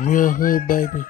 Real hood, baby.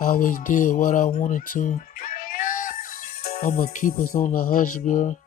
I always did what I wanted to. I'ma keep us on the hush, girl.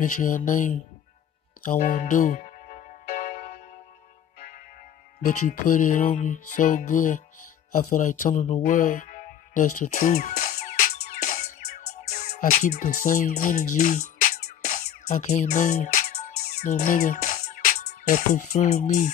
Mention your name, I won't do. But you put it on me so good, I feel like telling the world that's the truth. I keep the same energy. I can't name no nigga that prefer me.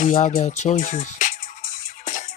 We all got choices.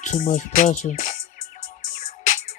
Too much pressure.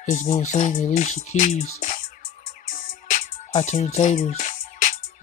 It's gonna sing Alicia Keys. I turn tables.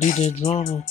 DJ drama.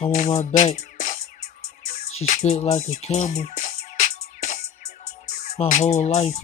I'm on my back. She spit like a camel. My whole life,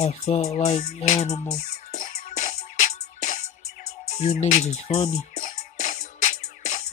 I felt like an animal. You niggas is funny.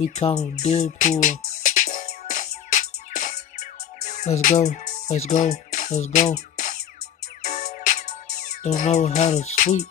We call Deadpool. Let's go, let's go, let's go. Don't know how to sweep.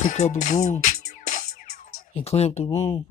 Pick up a broom and clean up the room.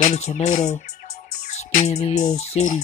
Got a tornado spin in your city.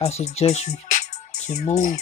I suggest you to move.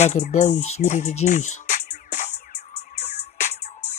Of the berry, sweet of the juice.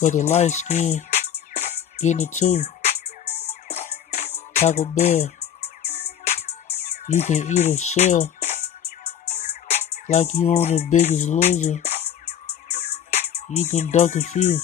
But the light skin getting it too. Taco Bell. You can eat a shell like you on the biggest loser. You can duck a few.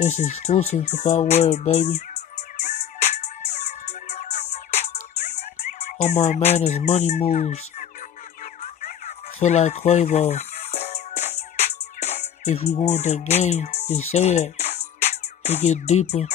It's exclusive if I wear it, baby. On my man is money moves. Feel like Quavo. If you want that game, just say it. It get deeper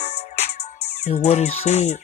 than what it said.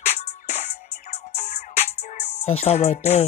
That's right there.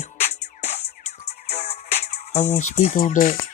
I won't speak on that.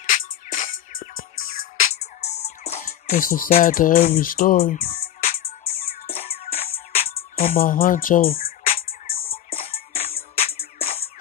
It's a side to every story. I'm a honcho.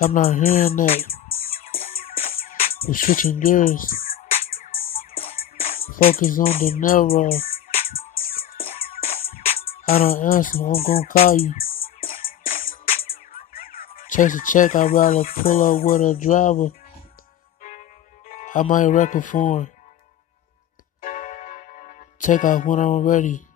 I'm not hearing that. We're switching gears. Focus on the narrow. I don't answer, I'm gonna call you. Chase a check, I'd rather pull up with a driver. I might record for him. Take off when I'm ready.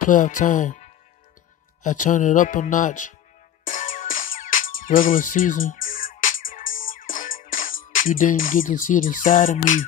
Playoff time. I turn it up a notch. Regular season. You didn't get to see the side of me.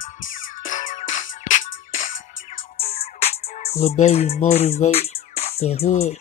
Little baby motivate the hood.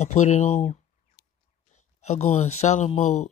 I put it on. I go in silent mode.